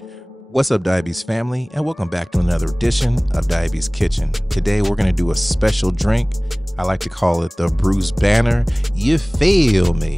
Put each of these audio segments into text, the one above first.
What's up, DiaBEAST family, and welcome back to another edition of DiaBEAST Kitchen. Today, we're going to do a special drink. I like to call it the Bruce Banner. You feel me?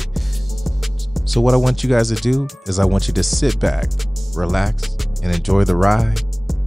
So, what I want you guys to do is, I want you to sit back, relax, and enjoy the ride.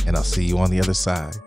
And I'll see you on the other side.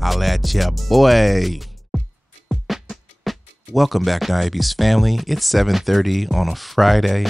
I'll at ya, boy. Welcome back, DiaBEAST family. It's 7:30 on a Friday,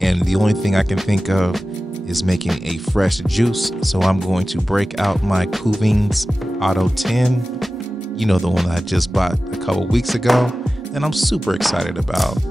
and the only thing I can think of is making a fresh juice. So I'm going to break out my Kuvings Auto 10. You know the one I just bought a couple weeks ago, and I'm super excited about.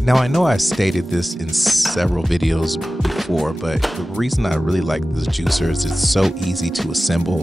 Now I know I stated this in several videos before, but the reason I really like this juicer is it's so easy to assemble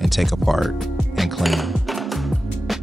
and take apart and clean.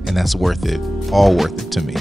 And that's worth it, all worth it to me.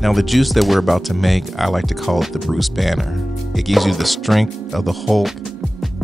Now, the juice that we're about to make, I like to call it the Bruce Banner. It gives you the strength of the Hulk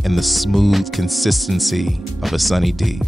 and the smooth consistency of a Sunny D.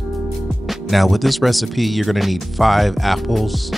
Now, with this recipe, you're to need five apples,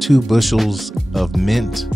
two bushels of mint,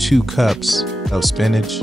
two cups of spinach,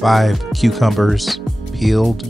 five cucumbers peeled.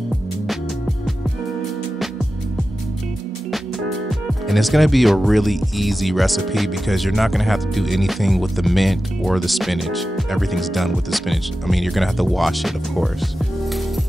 And it's going to be a really easy recipe because you're not going to have to do anything with the mint or the spinach. Everything's done with the spinach. I mean, you're going to have to wash it, of course.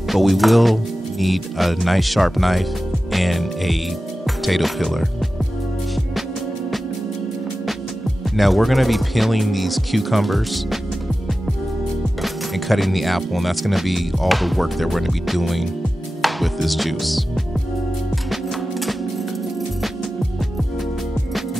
But we will need a nice sharp knife and a potato peeler. Now we're going to be peeling these cucumbers and cutting the apple, and that's going to be all the work that we're going to be doing with this juice.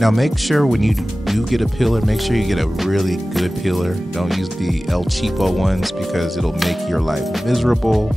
Now make sure when you do get a peeler, make sure you get a really good peeler. Don't use the El Cheapo ones because it'll make your life miserable.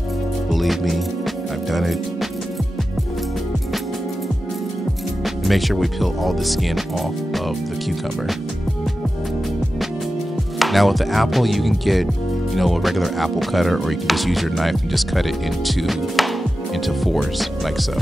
Believe me, I've done it. Make sure we peel all the skin off of the cucumber. Now with the apple, you can get, you know, a regular apple cutter or you can just use your knife and just cut it into into fours like so.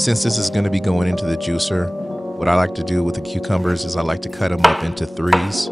Since this is going to be going into the juicer, what I like to do with the cucumbers is I like to cut them up into threes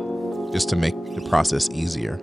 just to make the process easier.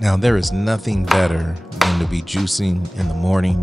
Now, there is nothing better than to be juicing in the morning.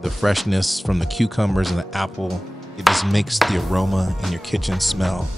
The freshness from the cucumbers and the apple, it just makes the aroma in your kitchen smell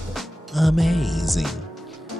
amazing.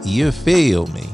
You feel me?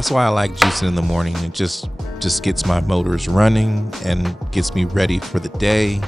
That's why I like juicing in the morning. It just just gets my motors running and gets me ready for the day.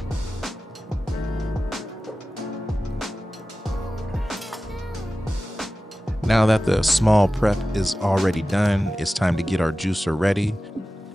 Now that the small prep is already done, it's time to get our juicer ready.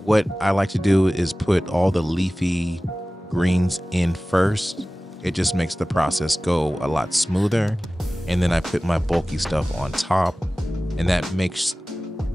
What I like to do is put all the leafy greens in first. It just makes the process go a lot smoother. And then I put my bulky stuff on top, and that makes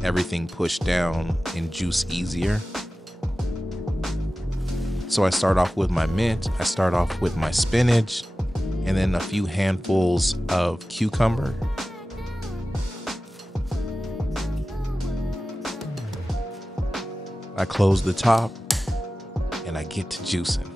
everything push down and juice easier. So I start off with my mint, I start off with my spinach, and then a few handfuls of cucumber. I close the top and I get to juicing.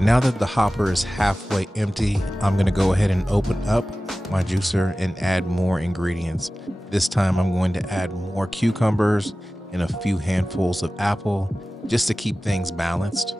Now that the hopper is halfway empty, I'm gonna go ahead and open up my juicer and add more ingredients. This time I'm going to add more cucumbers and a few handfuls of apple just to keep things balanced.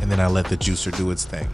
And then I let the juicer do its thing.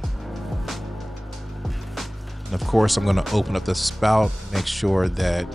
And of course, I'm gonna open up the spout, make sure that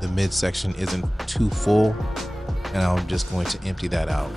the midsection isn't too full, and I'm just going to empty that out.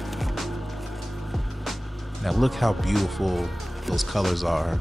Now look how beautiful those colors are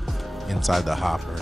inside the hopper.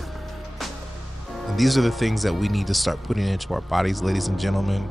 And these are the things that we need to start putting into our bodies, ladies and gentlemen.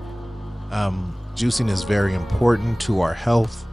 Um, juicing is very important to our health.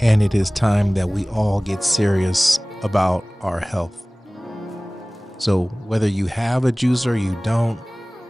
And it is time that we all get serious about our health. So, whether you have a juicer or you don't,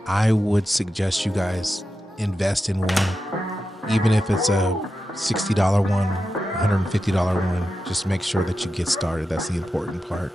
I would suggest you guys invest in one, even if it's a $60 one, $150 one. Just make sure that you get started. That's the important part.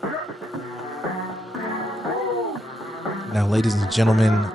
Now, ladies and gentlemen,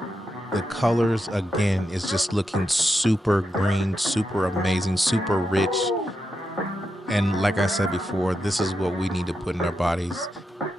the colors again is just looking super green, super amazing, super rich. And like I said before, this is what we need to put in our bodies.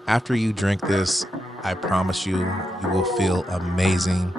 After you drink this, I promise you, you will feel amazing.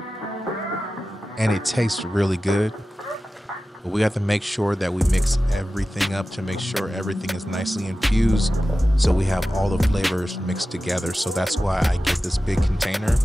And it tastes really good. But we have to make sure that we mix everything up to make sure everything is nicely infused so we have all the flavors mixed together. So that's why I get this big container.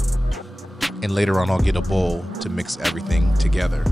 And later on, I'll get a bowl to mix everything together.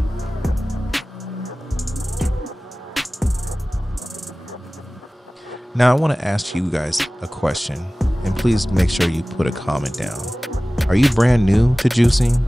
Now, I want to ask you guys a question, and please make sure you put a comment down. Are you brand new to juicing?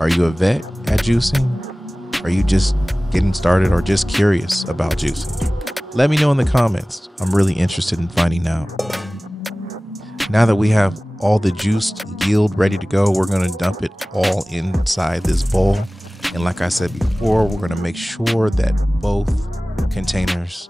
Are you a vet at juicing? Are you just getting started or just curious about juicing? Let me know in the comments. I'm really interested in finding out. Now that we have all the juiced yield ready to go, we're going to dump it all inside this bowl. And like I said before, we're going to make sure that both containers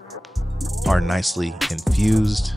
are nicely infused.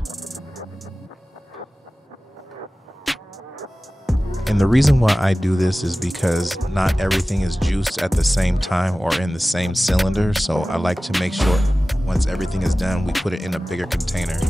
And the reason why I do this is because not everything is juiced at the same time or in the same cylinder. So I like to make sure once everything is done, we put it in a bigger container,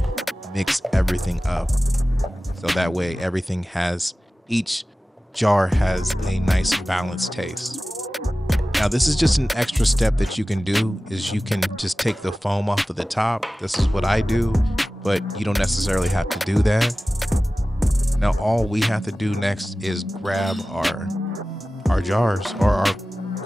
mix everything up. So that way everything has, each jar has a nice balanced taste. Now this is just an extra step that you can do is you can just take the foam off of the top. This is what I do, but you don't necessarily have to do that. Now all we have to do next is grab our our jars or our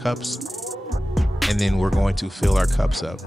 cups and then we're going to fill our cups up.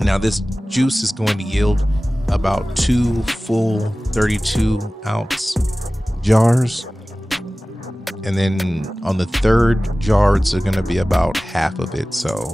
Now this juice is going to yield about two full 32 ounce jars and then on the third jar it's going to be about half of it so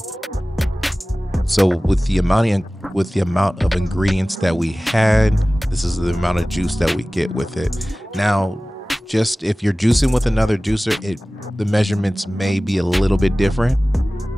so with the amount of, with the amount of ingredients that we had this is the amount of juice that we get with it now just if you're juicing with another juicer it the measurements may be a little bit different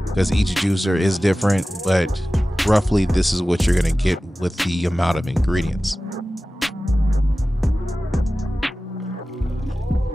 because each juicer is different but roughly this is what you're going to get with the amount of ingredients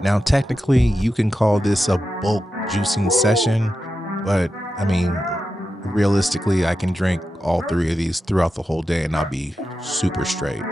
Now, technically, you can call this a bulk juicing session, but I mean, realistically, I can drink all three of these throughout the whole day and I'll be super straight.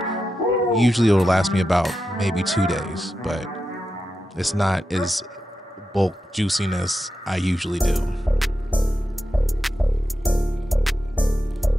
Usually, it'll last me about maybe two days, but it's not as bulk juiciness I usually do.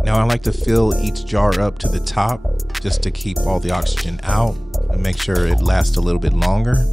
Now, I like to fill each jar up to the top just to keep all the oxygen out and make sure it lasts a little bit longer.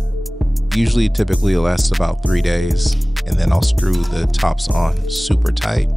Usually, typically, it lasts about three days, and then I'll screw the tops on super tight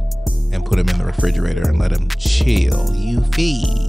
and put them in the refrigerator and let them chill. You feed.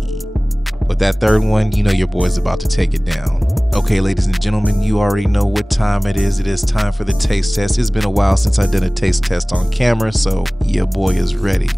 That third one, you know your boy's about to take it down. Okay, ladies and gentlemen, you already know what time it is. It is time for the taste test. It's been a while since I did a taste test on camera, so your boy is ready.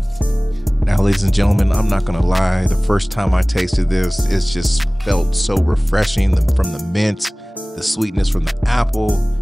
Now, ladies and gentlemen, I'm not gonna lie. The first time I tasted this, it just felt so refreshing from the mint the sweetness from the apple.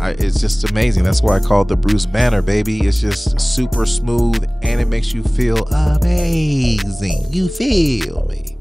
I, it's just amazing. That's why I call it the Bruce Banner, baby. It's just super smooth and it makes you feel amazing. You feel me?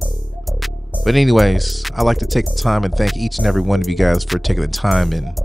But, anyways, I like to take the time and thank each and every one of you guys for taking the time and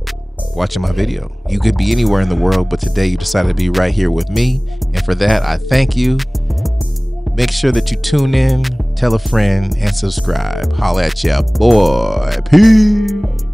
watching my video. You could be anywhere in the world, but today you decided to be right here with me. And for that, I thank you. Make sure that you tune in, tell a friend, and subscribe. Holla at ya, boy. Peace.